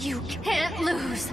You can't lose!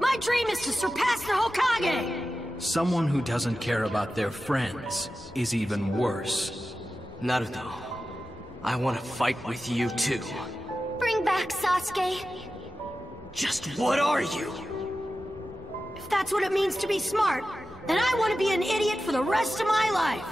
My dream is to surpass the Hokage! Someone who doesn't care about their friends is even worse. Naruto, I want to fight with you too. Bring back Sasuke. Just what are you? If that's what it means to be smart, then I want to be an idiot for the rest of my life.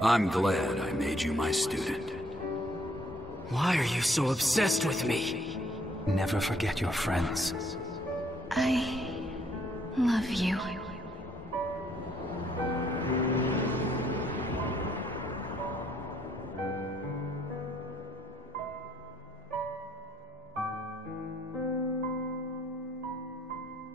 I'm glad I made you my student. Why are you so obsessed with me? Never forget your friends. I love you.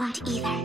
Won't either.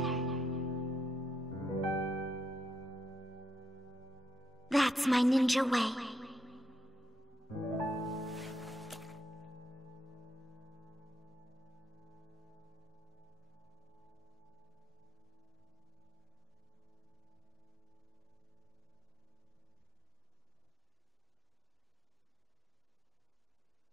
That's my ninja way.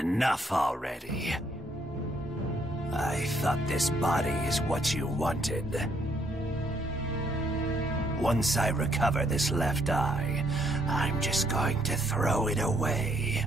Enough already. I thought this body is what you wanted. Once I recover this left eye, I'm just going to throw it away.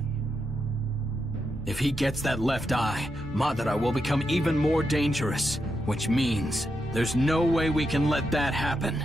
If he gets that left eye, Madara will become even more dangerous. Which means there's no way we can let that happen.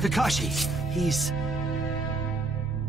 Kakashi, he's...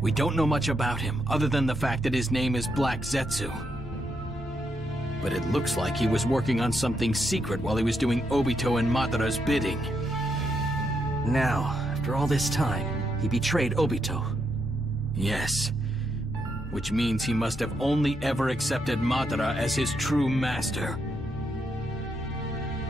We don't know much about him, other than the fact that his name is Black Zetsu. But it looks like he was working on something secret while he was doing Obito and Madara's bidding. Now, after all this time, he betrayed Obito. Yes. Which means he must have only ever accepted Madara as his true master.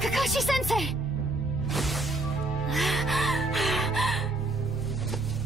Kakashi-sensei!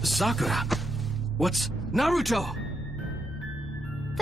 Sakura! What's... Naruto!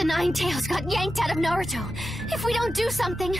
The Nine Tails got yanked out of Naruto. If we don't do something...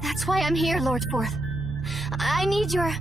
That's why I'm here, Lord Fourth. I need your...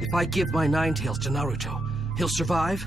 If I give my Nine Tails to Naruto, he'll survive?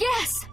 Yes!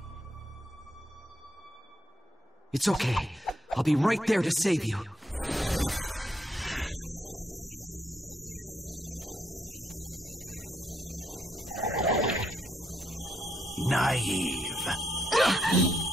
It's okay. I'll be right there to save you. Naive.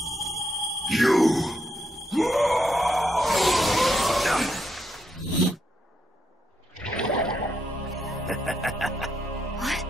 What?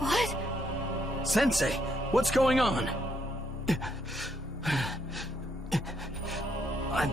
What? Sensei, what's going on? I'm...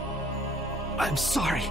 I'm sorry.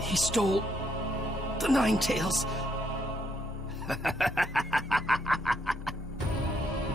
He stole... the Nine Tails.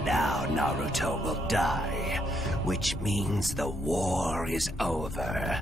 Now Naruto will die, which means the war is over.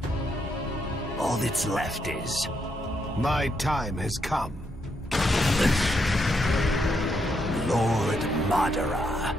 All that's left is My time has come. Lord Madara.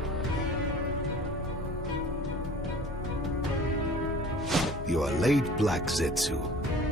You are late, Black Zetsu.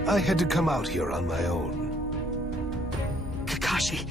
I had to come out here on my own. Kakashi,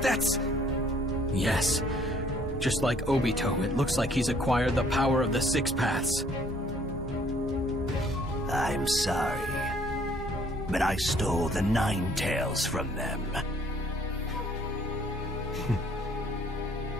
that's... Yes. Just like Obito, it looks like he's acquired the power of the Six Paths. I'm sorry, but I stole the Nine Tails from them.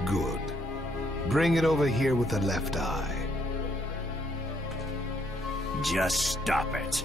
Good. Bring it over here with the left eye. Just stop it.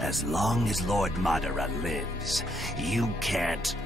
As long as Lord Madara lives, you can't.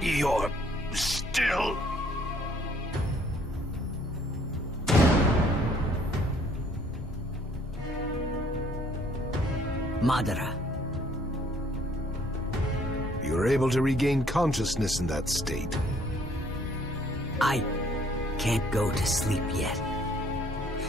You're still. Madara. You were able to regain consciousness in that state. I can't go to sleep yet.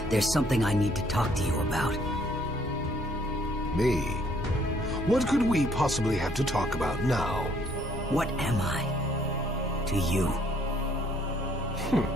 There's something I need to talk to you about. Me? What could we possibly have to talk about now? What am I to you? Hmm.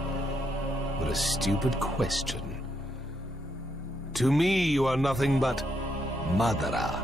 What a stupid question. To me, you are nothing but Madara.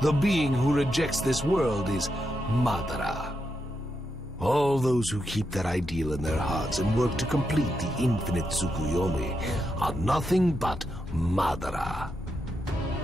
The being who rejects this world is Madara. All those who keep that ideal in their hearts and work to complete the infinite Tsukuyomi are nothing but Madara.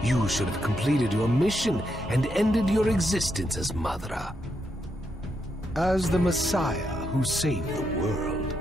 You should have completed your mission and ended your existence as Madara. As the Messiah who saved the world.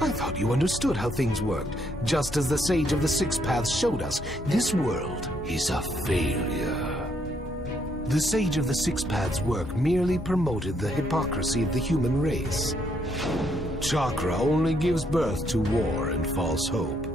I thought you understood how things worked, just as the Sage of the Six Paths showed us. This world is a failure. The Sage of the Six Paths work merely promoted the hypocrisy of the human race. Chakra only gives birth to war and false hope.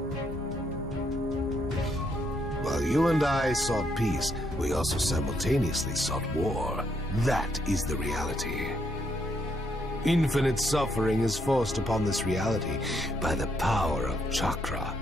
While you and I sought peace, we also simultaneously sought war. That is the reality. Infinite suffering is forced upon this reality by the power of chakra.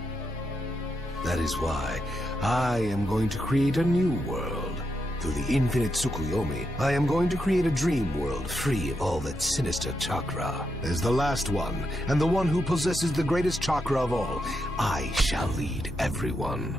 That is why I am going to create a new world. Through the infinite Tsukuyomi, I am going to create a dream world free of all that sinister chakra. As the last one, and the one who possesses the greatest chakra of all, I shall lead everyone.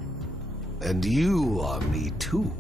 And you are me too,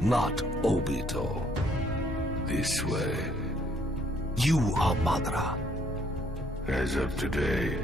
not Obito. This way. You are Madara. As of today,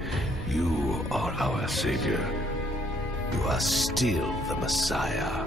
you are our savior. You are still the Messiah.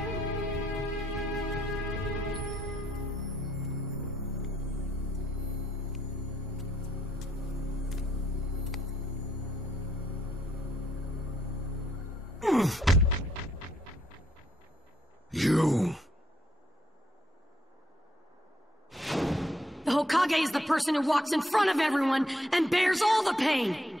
Who walks in front of everyone and bears all the pain.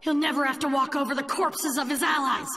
He'll never have to walk over the corpses of his allies.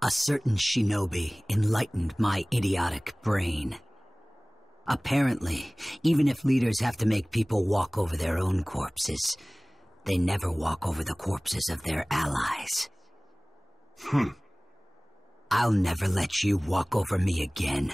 A certain shinobi enlightened my idiotic brain. Apparently, even if leaders have to make people walk over their own corpses, they never walk over the corpses of their allies. Hmm. I'll never let you walk over me again.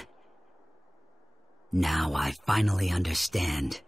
Now I finally understand.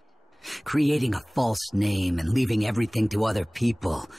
Creating a false name and leaving everything to other people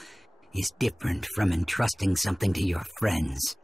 is different from entrusting something to your friends.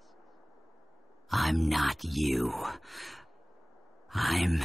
I'm not you. I'm...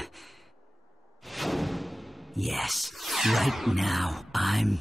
Yes, right now, I'm...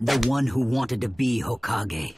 the one who wanted to be Hokage.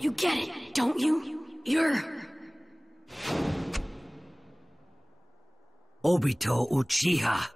You get it, don't you? You're... Obito Uchiha.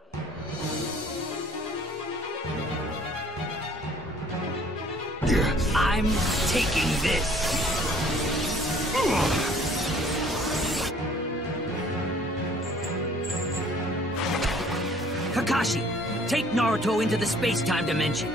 I'm taking this. Kakashi, take Naruto into the space-time dimension.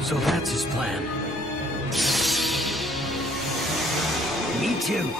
So that's his plan. Me too. Not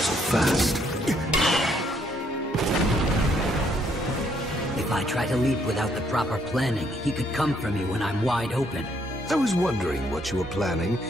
so fast. I try to leap without the proper planning, he could come for me when I'm wide open. I was wondering what you were planning.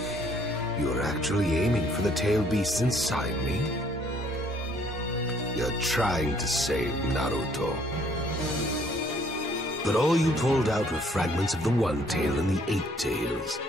You were actually aiming for the tail beasts inside me? You're trying to save Naruto. But all you pulled out were fragments of the One Tail and the Eight Tails.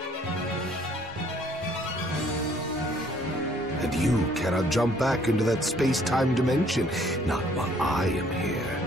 And you cannot jump back into that space-time dimension, not while I am here.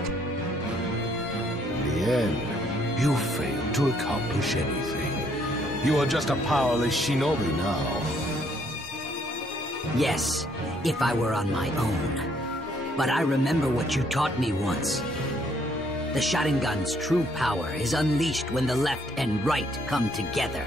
End, you failed to accomplish anything. You are just a powerless shinobi now. Yes, if I were on my own. But I remember what you taught me once. The Sharingan's true power is unleashed when the left and right come together.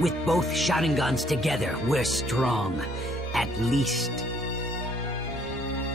With both Sharingans together, we're strong. At least.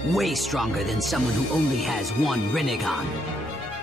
Way stronger than someone who only has one Rinnegan.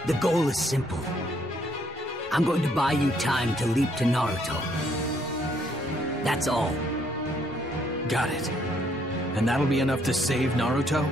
The goal is simple. I'm going to buy you time to leap to Naruto. That's all. Got it. And that'll be enough to save Naruto?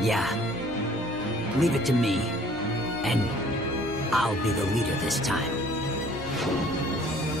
Yeah. Leave it to me. And I'll be the leader this time.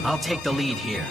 I'll take the lead here.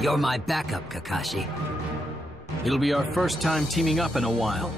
You're my backup, Kakashi. It'll be our first time teaming up in a while.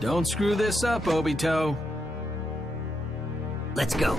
Don't screw this up, Obito. Let's go.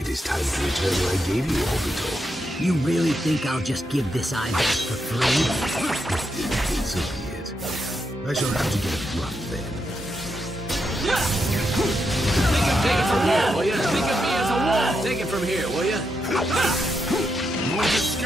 It is time to return what I gave you, Obito. You really think I'll just give this eye back for free? So be it. I shall have to get it rough then. Take it from here, will you? Think of me oh, as a wall. Take it from here, will you? You want to escape?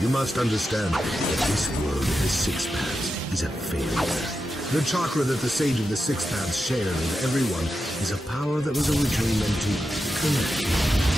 You must understand that this world of the Six Paths is a failure. The chakra that the Sage of the Six Paths shared with everyone is a power that was originally meant to connect.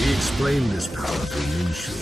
He explained this power through Ninshu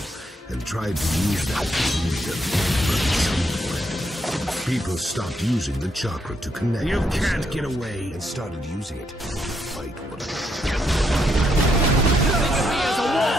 and tried to use that to lead them. But at some point, people stopped using the chakra to connect. You can't get away! And started using it to fight one another.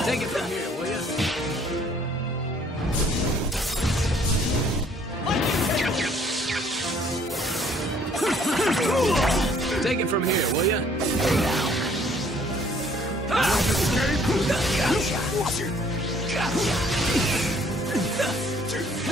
Take it Take it from here, will you?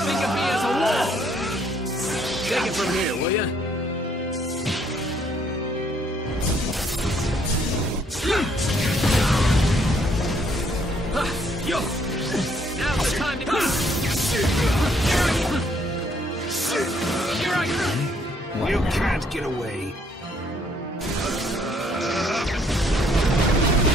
Think of me as a wall. Take it from here, will you?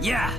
Yeah!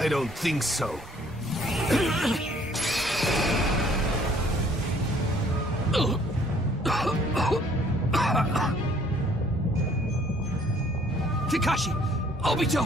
I don't think so. Kakashi! Obito!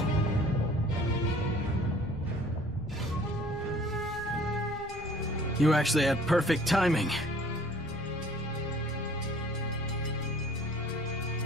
You actually had perfect timing.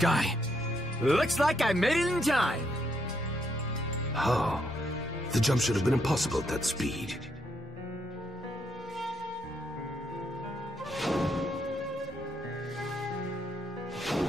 Guy, Looks like I made it in time. How? The jump should have been impossible at that speed.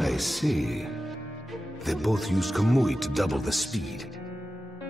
I see. They both used Kamui to double the speed.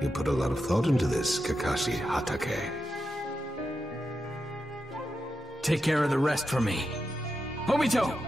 You put a lot of thought into this, Kakashi Hatake. Take care of the rest for me. Obito!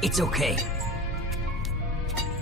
It's okay.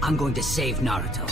I'm going to save Naruto.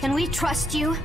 Can we trust you?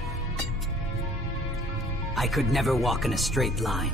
I could never walk in a straight line.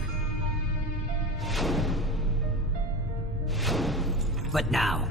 But now...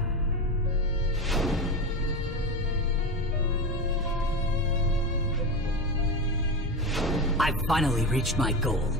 I've finally reached my goal.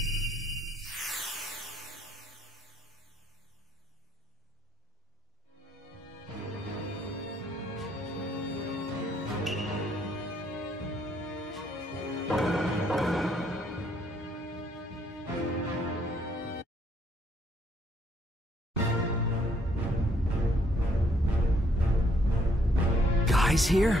Guys here?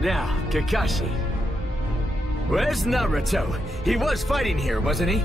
Now, Kakashi. Where's Naruto? He was fighting here, wasn't he?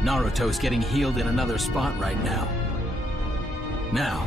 Naruto's getting healed in another spot right now. Now,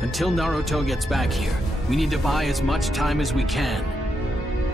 until Naruto gets back here, we need to buy as much time as we can.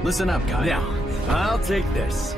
Listen up, guys. Now, I'll take this.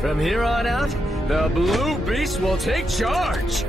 From here on out, the Blue Beast will take charge!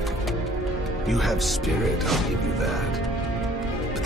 You have spirit, I'll give you that.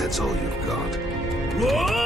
That's all you've got. Whoa!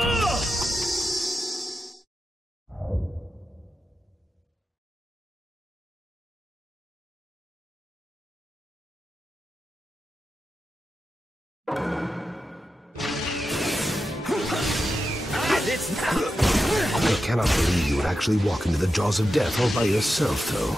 I cannot believe you would actually walk into the jaws of death all by yourself, though.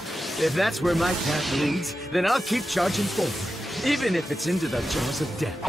If that's where my path leads, then I'll keep charging forward, even if it's into the jaws of death.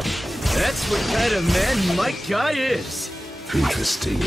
That's what kind of man my Guy is. Interesting.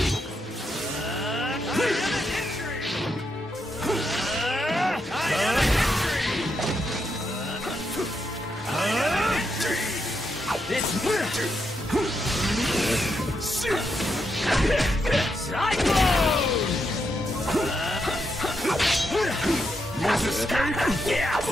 Must escape? Yes!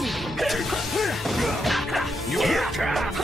Your attack!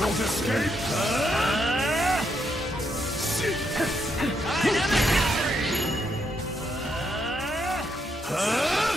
Won't escape? Uh... I am a victory! Uh... Huh?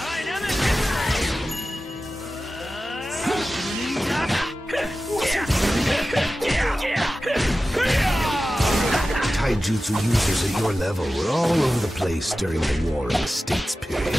I am a victory! Uh... Taijutsu users at your level were all over the place during the Warring States period.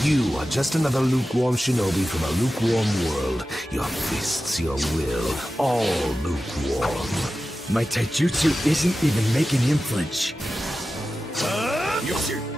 You are just another lukewarm shinobi from a lukewarm world. Your fists, your will, all lukewarm. My taijutsu isn't even making him flinch. You've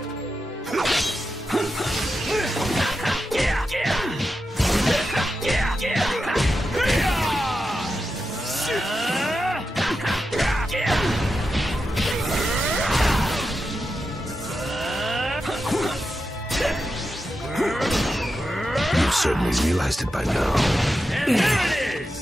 certainly realized it by now.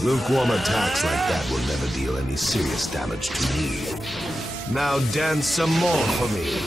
Lukewarm attacks like that will never deal any serious damage to me. Now dance some more for me.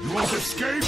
You want to escape?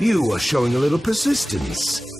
You are showing a little persistence.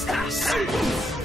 Stop!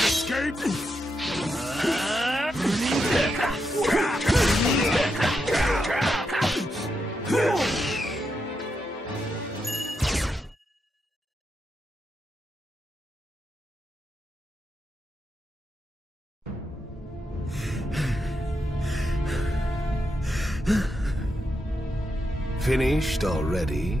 Finished already?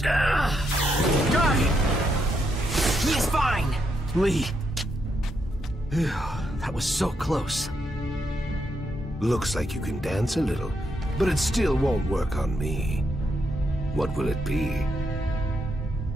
Guy! He's fine! Lee. That was so close. Looks like you can dance a little, but it still won't work on me. What will it be?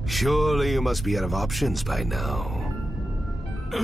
Surely you must be out of options by now.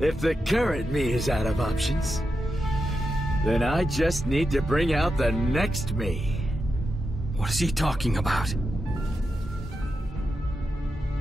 if the current me is out of options, then I just need to bring out the next me. What is he talking about?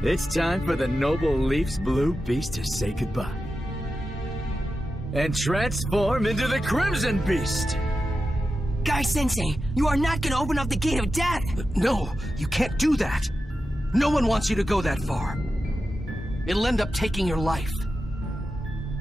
It's time for the noble Leaf's blue beast to say goodbye. And transform into the Crimson Beast! Guy Sensei, you are not gonna open up the gate of death! No, you can't do that! No one wants you to go that far. It'll end up taking your life.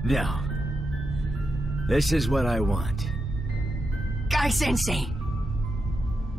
No. This is what I want. Guy Sensei!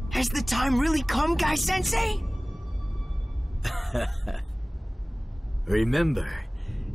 Has the time really come, Guy Sensei? Remember,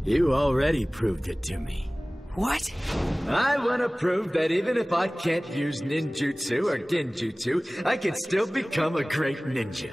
you already proved it to me. What? I want to prove that even if I can't use ninjutsu or genjutsu, I can still become a great ninja.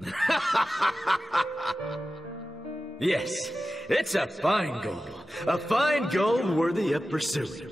yes, it's a fine goal. A fine goal worthy of pursuing.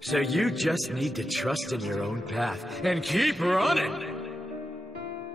So you just need to trust in your own path and keep running.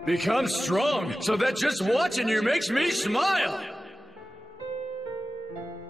Become strong so that just watching you makes me smile.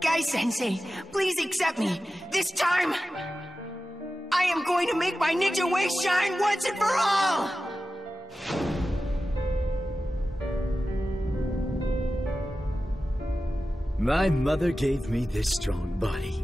Guy Sensei, please accept me. This time, I am going to make my ninja way shine once and for all! My mother gave me this strong body.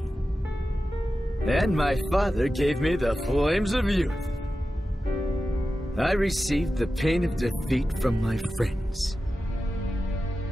And my father gave me the flames of youth. I received the pain of defeat from my friends.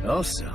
Also,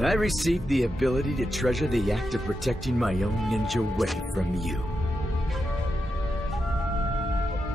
I received the ability to treasure the act of protecting my own ninja way from you.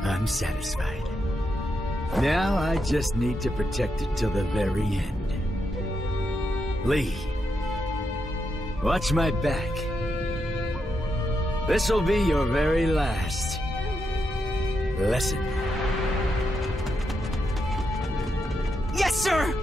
I'm satisfied. Now I just need to protect it till the very end. Lee, watch my back. This'll be your very last lesson. Yes, sir!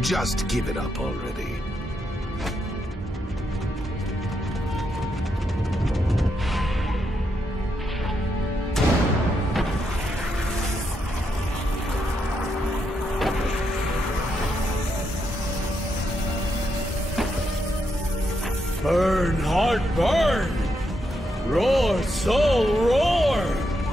Just give it up already.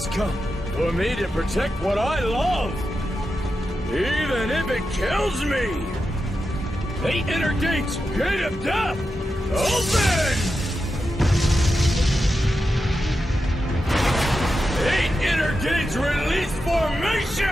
Has come for me to protect what I love! Even if it kills me! Eight inner gates, gate of death! Open! Eight inner gates, release formation!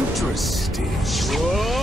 Interesting.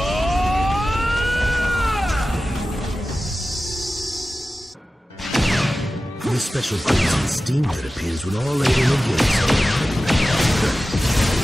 This special crimson steam that appears when all eight gates are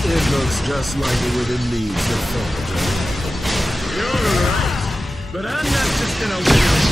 It looks just like it within leaves that fall to You're right, but I'm not just gonna alone.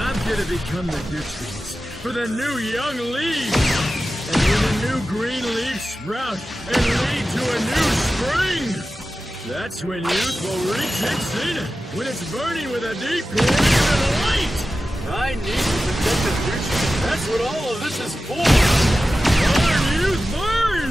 I'm gonna become the nutrients for the new young leaves. And when the new green leaves sprout and lead to a new spring, that's when youth will reach its zenith, when it's burning with a deep green. I need to protect the future. That's what all of this is for. Modern youth, burn!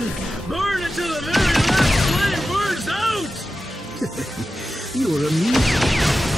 Burn until the very last flame burns out! You're amusing.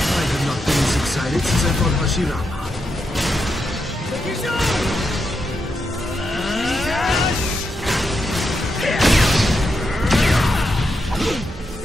I have not been this excited since I fought Hashirama. Take your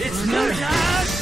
It's no dash!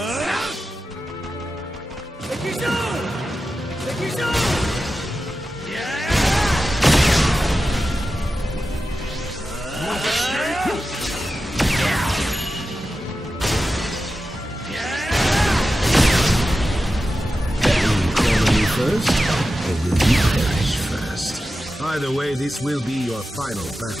This will be your final battle.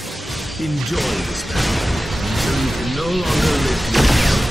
Enjoy this battle until you can no longer lift your fists.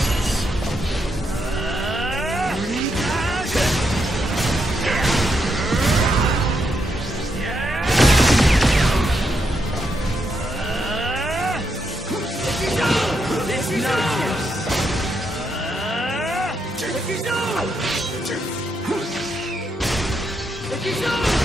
Fine,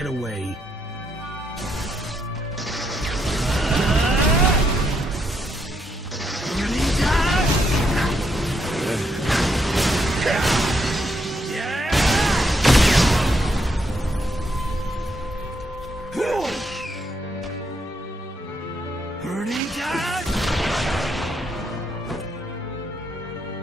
get away.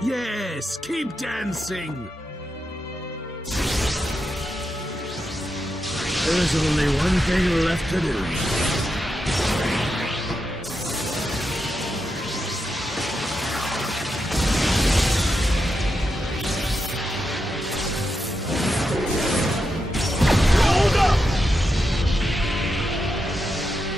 Yes, keep dancing. There's only one thing left to do.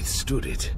Withstood it.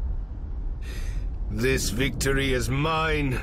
This victory is mine.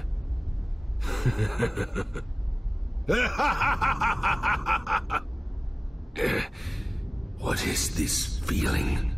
what is this feeling?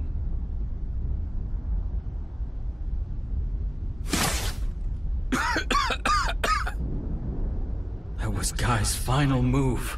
That was Guy's final move.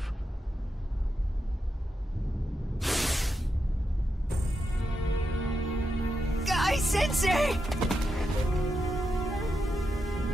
Sensei!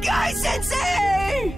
Guy Sensei!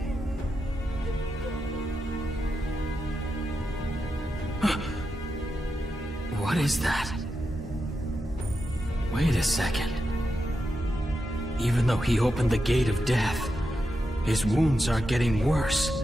What is that? Wait a second. Even though he opened the gate of death, his wounds are getting worse.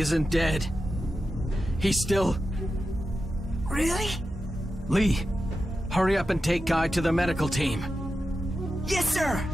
Isn't dead. He's still. Really? Lee, hurry up and take Guy to the medical team. Yes, sir!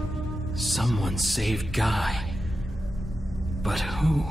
Someone saved Guy. But who?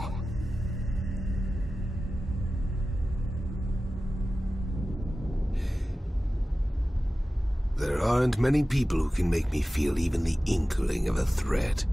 There aren't many people who can make me feel even the inkling of a threat.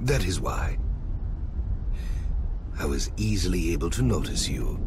That is why I was easily able to notice you.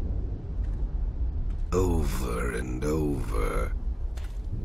Over and over.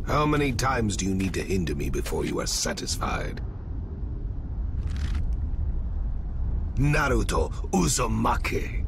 How many times do you need to hinder me before you are satisfied? Naruto Uzumaki.